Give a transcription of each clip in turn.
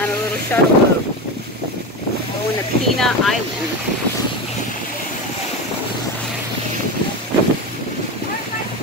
on a little shuttle boat going to Pina Island.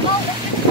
Oh,